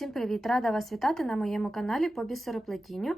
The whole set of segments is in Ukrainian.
Всім привіт! Рада вас вітати на моєму каналі по бісероплетінню.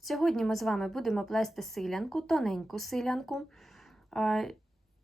Сьогодні ми з вами будемо плести силянку, тоненьку силянку.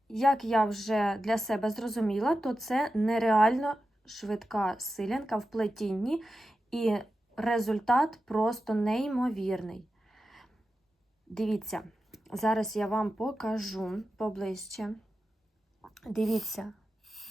Як я вже для себе зрозуміла, то це нереально швидка силянка в плетінні, і результат просто неймовірний. Дивіться, зараз я вам покажу поближче. Дивіться,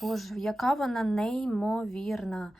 боже, яка вона неймовірна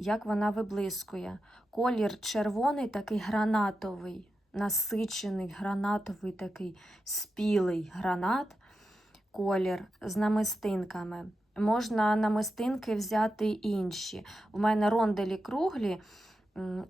як вона виблискує. Колір червоний, такий гранатовий, насичений, гранатовий такий спілий гранат, колір з намистинками. Можна намистинки взяти інші. У мене ронделі круглі,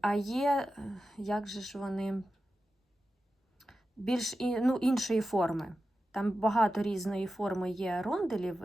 а є, е, як же ж вони, більш ну, іншої форми. Там багато різної форми є ронделів,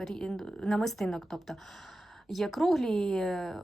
намистинок, тобто є круглі е,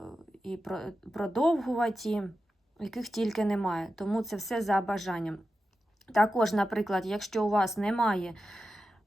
і про- продовгуваті, яких тільки немає. Тому це все за бажанням. Також, наприклад, якщо у вас немає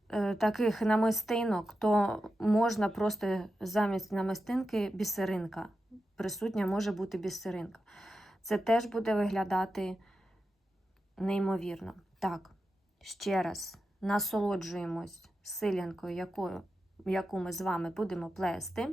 е, таких намистинок, то можна просто замість намистинки бісеринка. Присутня може бути бісеринка. Це теж буде виглядати неймовірно. Так, ще раз насолоджуємось силянкою, яку ми з вами будемо плести.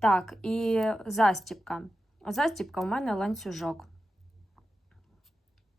Так, і застіпка. Застіпка у мене ланцюжок.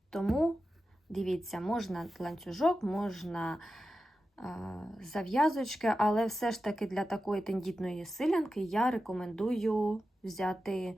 Тому, дивіться, можна ланцюжок, можна е, зав'язочки, але все ж таки для такої тендітної силянки я рекомендую взяти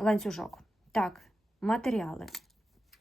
ланцюжок. Так, матеріали.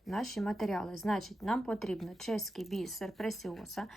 Наші матеріали. Значить, нам потрібно чеський бісер пресіоса,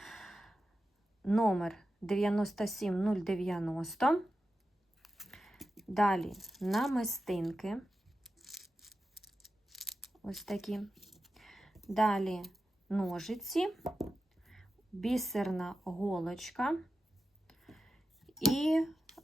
номер 97090. Далі намистинки. Ось такі. Далі ножиці, бісерна голочка і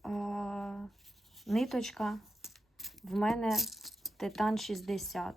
е, ниточка в мене титан 60.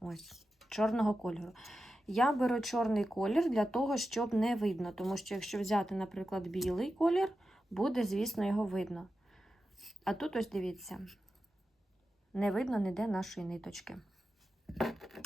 Ось, чорного кольору. Я беру чорний колір для того, щоб не видно, тому що якщо взяти, наприклад, білий колір, буде, звісно, його видно. А тут ось дивіться, не видно ніде нашої ниточки.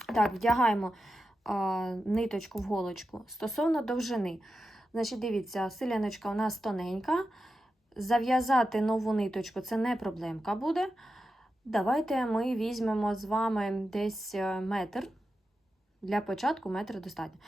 Так, вдягаємо а, ниточку в голочку. Стосовно довжини, значить, дивіться, силяночка у нас тоненька. Зав'язати нову ниточку це не проблемка буде. Давайте ми візьмемо з вами десь е, метр. Для початку метр достатньо.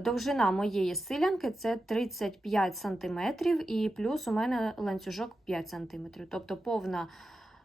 Довжина моєї силянки це 35 см, і плюс у мене ланцюжок 5 см. Тобто повна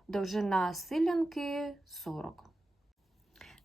довжина силянки 40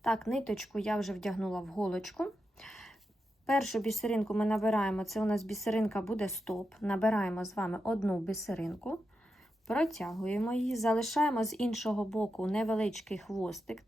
Так, ниточку я вже вдягнула в голочку. Першу бісеринку ми набираємо, це у нас бісеринка буде стоп. Набираємо з вами одну бісеринку, протягуємо її, залишаємо з іншого боку невеличкий хвостик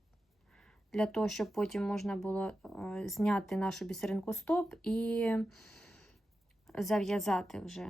для того, щоб потім можна було е, зняти нашу бісеринку стоп і зав'язати вже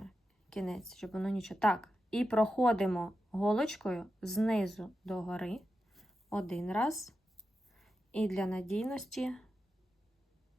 кінець, щоб воно нічого. Так, і проходимо голочкою знизу до гори один раз. І для надійності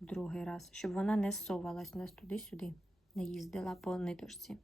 другий раз, щоб вона не совалась у нас туди-сюди, не їздила по ниточці.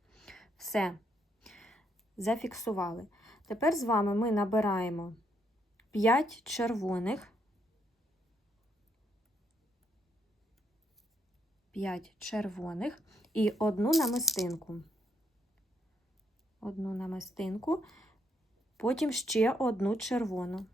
Все, зафіксували. Тепер з вами ми набираємо 5 червоних. 5 червоних і одну намистинку. Одну намистинку, потім ще одну червону.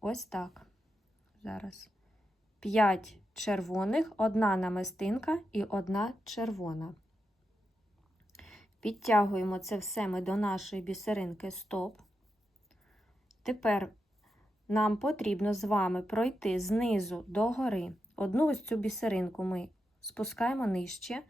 Ось так. Зараз. 5 червоних, одна намистинка і одна червона. Підтягуємо це все ми до нашої бісеринки стоп. Тепер нам потрібно з вами пройти знизу до гори. Одну ось цю бісеринку ми спускаємо нижче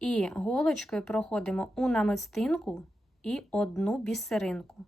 і голочкою проходимо у намистинку і одну бісеринку.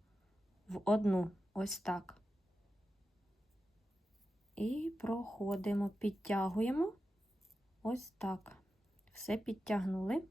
В одну, ось так. І проходимо, підтягуємо ось так. Все підтягнули.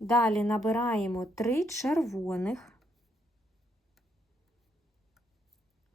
Далі набираємо три червоних.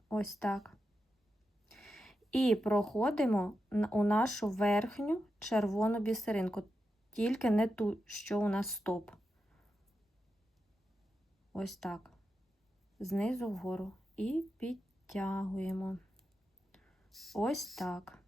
Ось так. І проходимо у нашу верхню червону бісеринку, тільки не ту, що у нас стоп. Ось так. знизу вгору. І підтягуємо. Ось так.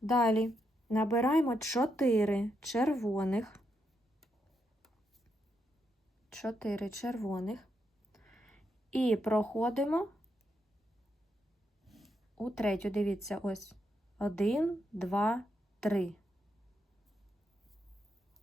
Далі набираємо 4 червоних. 4 червоних. І проходимо у третю. Дивіться, ось. Один, два, три.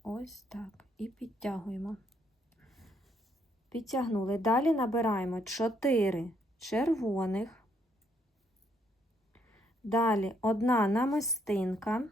Ось так. І підтягуємо. Підтягнули. Далі набираємо 4 червоних. Далі одна намистинка.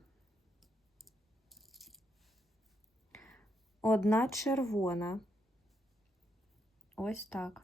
Одна червона. Ось так.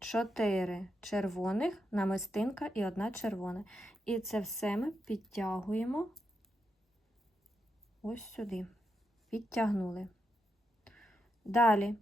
Чотири червоних, намистинка і одна червона. І це все ми підтягуємо ось сюди. Підтягнули. Далі,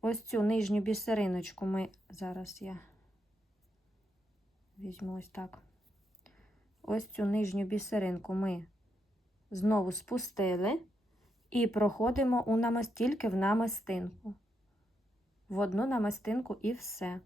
ось цю нижню бісериночку ми зараз я візьму ось так. Ось цю нижню бісеринку ми знову спустили і проходимо у намист, тільки в намистинку. В одну намистинку і все.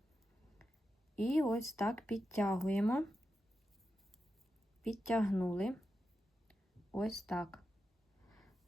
І ось так підтягуємо, підтягнули. Ось так.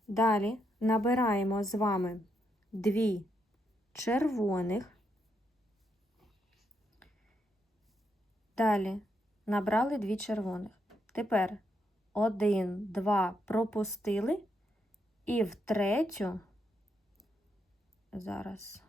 Далі набираємо з вами дві червоних. Далі набрали дві червоних. Тепер один, два пропустили, і в третю, зараз,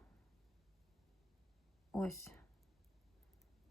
ось,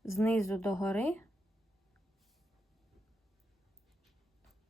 знизу до гори,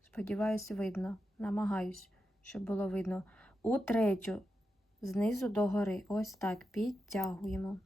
сподіваюсь, видно, намагаюсь, щоб було видно. У третю, знизу до гори, ось так підтягуємо.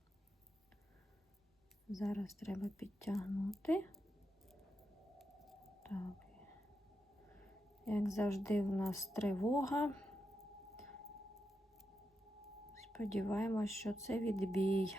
Зараз треба підтягнути. Так. Як завжди, в нас тривога. Сподіваємось, що це відбій.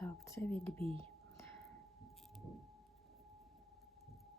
Так, це відбій.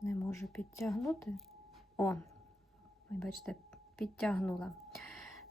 Не можу підтягнути. О, ви бачите, підтягнула.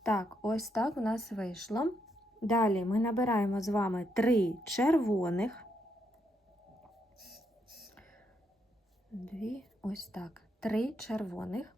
Так, ось так у нас вийшло. Далі ми набираємо з вами три червоних. Дві, ось так. Три червоних.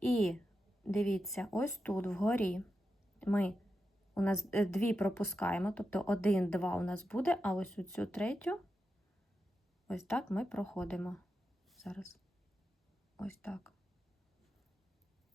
І дивіться, ось тут вгорі ми у нас е, дві пропускаємо, тобто один, два у нас буде, а ось у цю третю, ось так ми проходимо. Зараз. Ось так.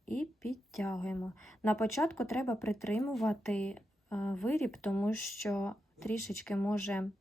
І підтягуємо. На початку треба притримувати е, виріб, тому що трішечки може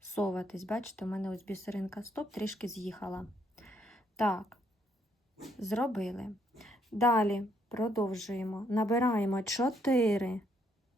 соватись. Бачите, у мене ось бісеринка стоп, трішки з'їхала. Так, зробили. Далі продовжуємо. Набираємо 4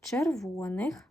червоних.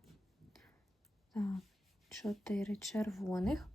Так, 4 червоних.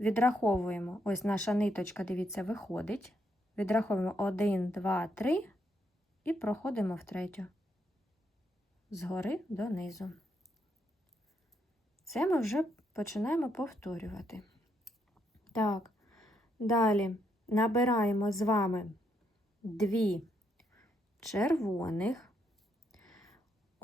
Відраховуємо. Ось наша ниточка, дивіться, виходить. Відраховуємо 1, 2, 3 і проходимо в третю. Згори донизу. Це ми вже починаємо повторювати. Так, далі набираємо з вами дві червоних,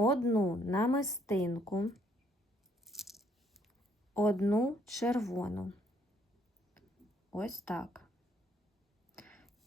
одну намистинку, одну червону. Ось так.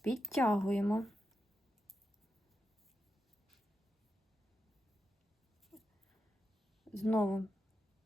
Підтягуємо. Знову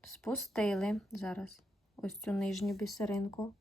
спустили зараз ось цю нижню бісеринку.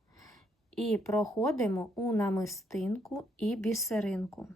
І проходимо у намистинку і бісеринку.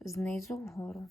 Знизу вгору.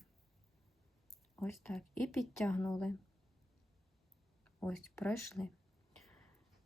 Ось так. І підтягнули. Ось, пройшли.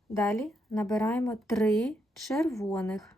Далі набираємо три червоних.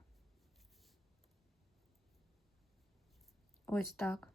Ось так.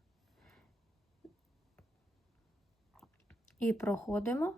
І проходимо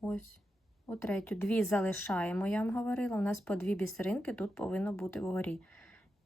ось у третю. Дві залишаємо, я вам говорила. У нас по дві бісеринки тут повинно бути вгорі.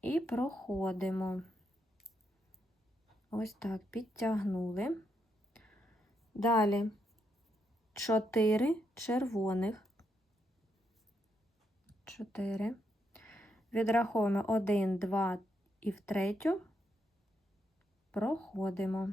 І проходимо. Ось так, підтягнули. Далі чотири червоних. Чотири. Відраховуємо 1, 2 і в третю. Проходимо.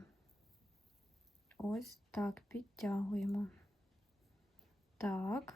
Ось так, підтягуємо. Так.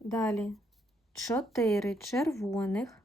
Далі 4 червоних.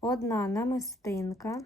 Одна намистинка,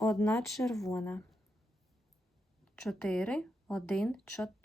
одна червона. 4, 1,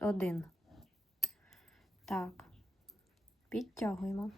1. Так, підтягуємо.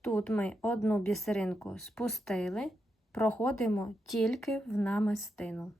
Тут ми одну бісеринку спустили, проходимо тільки в намистину.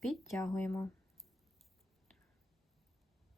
Підтягуємо.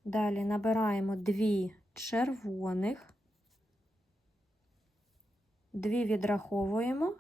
Далі набираємо дві червоних, дві відраховуємо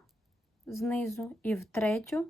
знизу і в третю,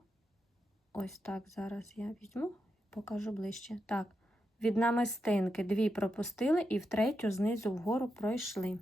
ось так, зараз я візьму, покажу ближче. Так, від намистинки дві пропустили і в третю знизу вгору пройшли.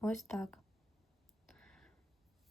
Ось так.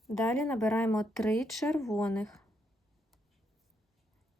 Далі набираємо три червоних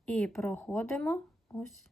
і проходимо ось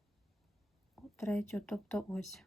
у третю, тобто ось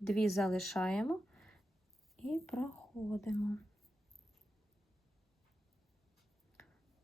дві залишаємо і проходимо.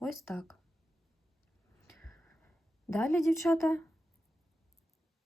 Ось так. Далі, дівчата,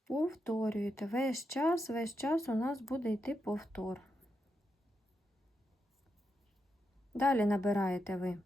повторюєте. Весь час, весь час у нас буде йти повтор. Далі набираєте ви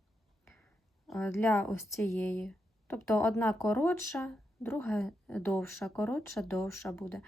е, для ось цієї. Тобто одна коротша, друга довша, коротша, довша буде.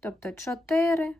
Тобто 4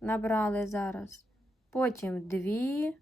набрали зараз, потім 2,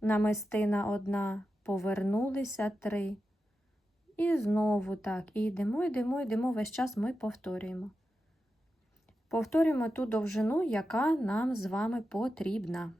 намистина одна, повернулися 3. І знову так. І йдемо, йдемо, йдемо. Весь час ми повторюємо. Повторюємо ту довжину, яка нам з вами потрібна.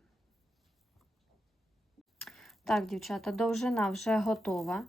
Так, дівчата, довжина вже готова.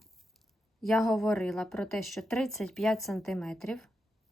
Я говорила про те, що 35 см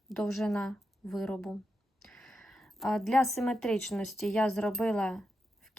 довжина виробу. Для симетричності я зробила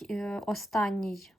е, останній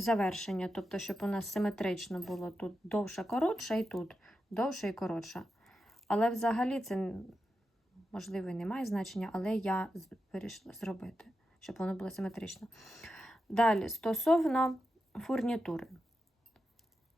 завершення, тобто, щоб у нас симетрично було тут довша, коротша і тут довша і коротша. Але взагалі це, можливо, не має значення, але я вирішила зробити, щоб воно було симетрично. Далі, стосовно фурнітури.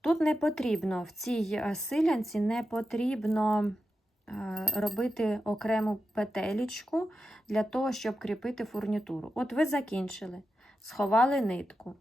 Тут не потрібно в цій силянці не потрібно е, робити окрему петелечку для того, щоб кріпити фурнітуру. От ви закінчили, сховали нитку.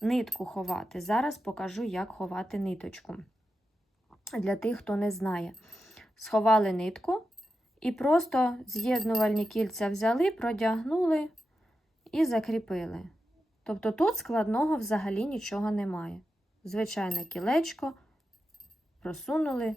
Нитку ховати. Зараз покажу, як ховати ниточку. Для тих, хто не знає. Сховали нитку і просто з'єднувальні кільця взяли, продягнули і закріпили. Тобто тут складного взагалі нічого немає. Звичайне кілечко, просунули,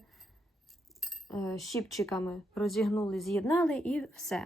е, щіпчиками розігнули, з'єднали і все.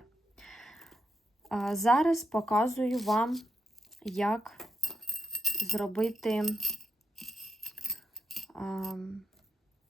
Зараз показую вам, як зробити,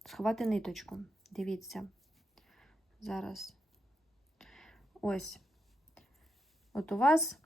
сховати ниточку. Дивіться, зараз ось. От у вас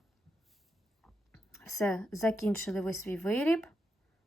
все, закінчили ви свій виріб.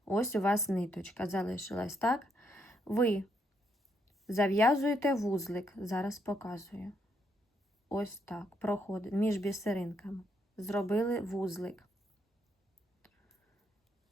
Ось у вас ниточка залишилась, так? Ви зав'язуєте вузлик, зараз показую. Ось так, проходить між бісеринками. Зробили вузлик.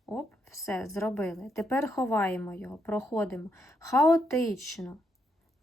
Оп, все, зробили. Тепер ховаємо його, проходимо хаотично,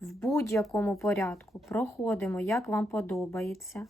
в будь-якому порядку. Проходимо, як вам подобається.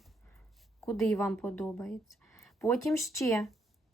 Куди вам подобається. Потім ще,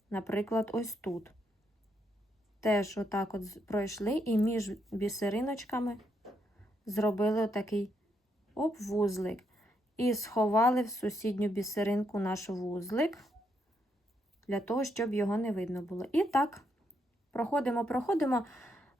наприклад, ось тут. Теж отак от пройшли і між бісериночками зробили отакий оп-вузлик. І сховали в сусідню бісеринку наш вузлик, для того, щоб його не видно було. І так, проходимо, проходимо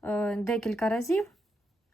е, декілька разів,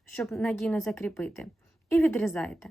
щоб надійно закріпити. І відрізаєте.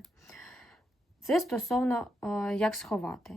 Це стосовно, е, як сховати.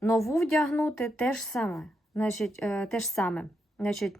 Нову вдягнути теж саме. Значить, е, те ж саме. Значить,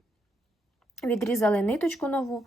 Відрізали ниточку нову,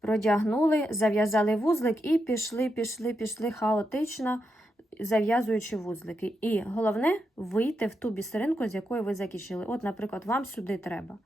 продягнули, зав'язали вузлик і пішли, пішли, пішли хаотично, зав'язуючи вузлики. І головне вийти в ту бісеринку, з якої ви закінчили. От, наприклад, вам сюди треба.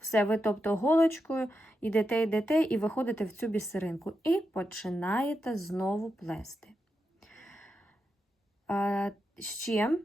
Все, ви тобто голочкою йдете, йдете і виходите в цю бісеринку. І починаєте знову плести. Е, ще,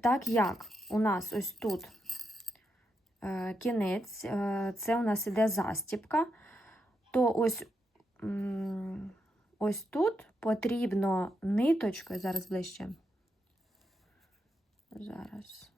так як у нас ось тут е, кінець, е, це у нас іде застіпка, то ось, ось тут потрібно ниточкою, зараз ближче. Зараз.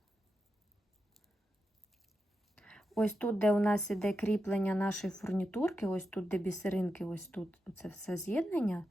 Ось тут, де у нас іде кріплення нашої фурнітурки, ось тут, де бісеринки, ось тут це все з'єднання.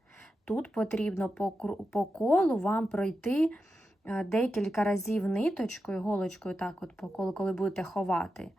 Тут потрібно по, по колу вам пройти е, декілька разів ниточкою, голочкою, так от по колу, коли будете ховати.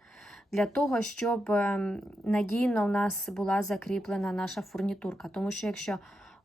Для того, щоб ем, надійно у нас була закріплена наша фурнітурка. Тому що якщо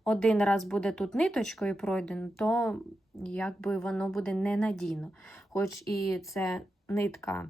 один раз буде тут ниточкою пройдено, то якби воно буде ненадійно. Хоч і це нитка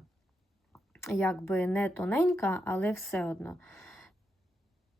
якби не тоненька, але все одно.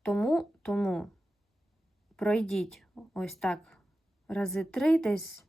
Тому, тому пройдіть ось так рази три десь,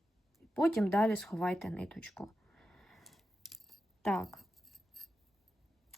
потім далі сховайте ниточку. Так,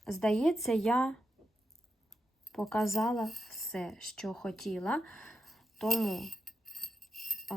здається, я показала все, що хотіла. Тому е,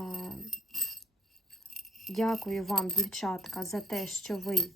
дякую вам, дівчатка, за те, що ви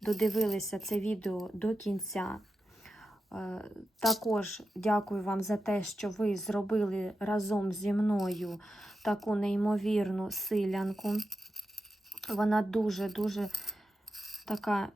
додивилися це відео до кінця. Е, Також дякую вам за те, що ви зробили разом зі мною таку неймовірну силянку. Вона дуже-дуже така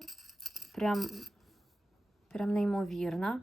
прям, прям неймовірна.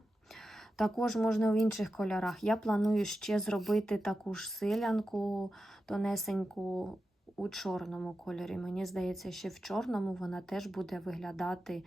Також можна в інших кольорах. Я планую ще зробити таку ж силянку тонесеньку у чорному кольорі. Мені здається, що в чорному вона теж буде виглядати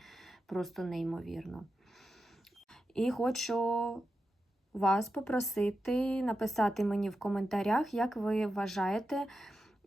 просто неймовірно. І хочу вас попросити написати мені в коментарях, як ви вважаєте,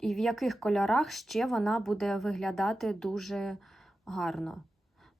і в яких кольорах ще вона буде виглядати дуже гарно.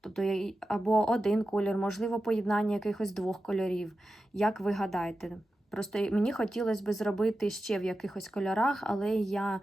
Тобто або один колір, можливо, поєднання якихось двох кольорів. Як ви гадаєте? Просто мені хотілося б зробити ще в якихось кольорах, але я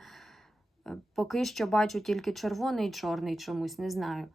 е, поки що бачу тільки червоний і чорний чомусь, не знаю.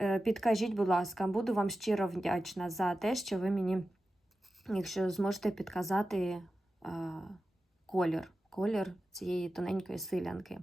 Е, Підкажіть, будь ласка, буду вам щиро вдячна за те, що ви мені, якщо зможете підказати е, колір, колір цієї тоненької силянки.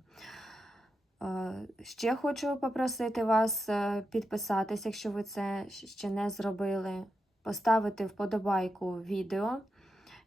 Е, Ще хочу попросити вас е, підписатись, якщо ви це ще не зробили, поставити вподобайку відео.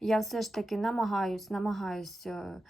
Я все ж таки намагаюсь, намагаюсь е,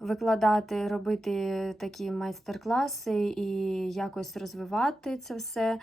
викладати, робити такі майстер-класи і якось розвивати це все,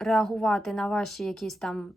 реагувати на ваші якісь там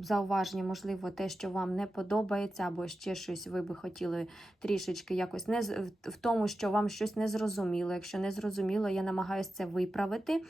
зауваження, можливо, те, що вам не подобається, або ще щось ви би хотіли трішечки якось не в- тому, що вам щось не зрозуміло. Якщо не зрозуміло, я намагаюся це виправити.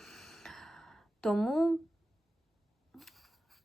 Тому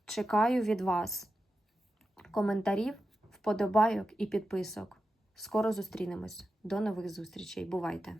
чекаю від вас коментарів, вподобайок і підписок. Скоро зустрінемось. До нових зустрічей. Бувайте!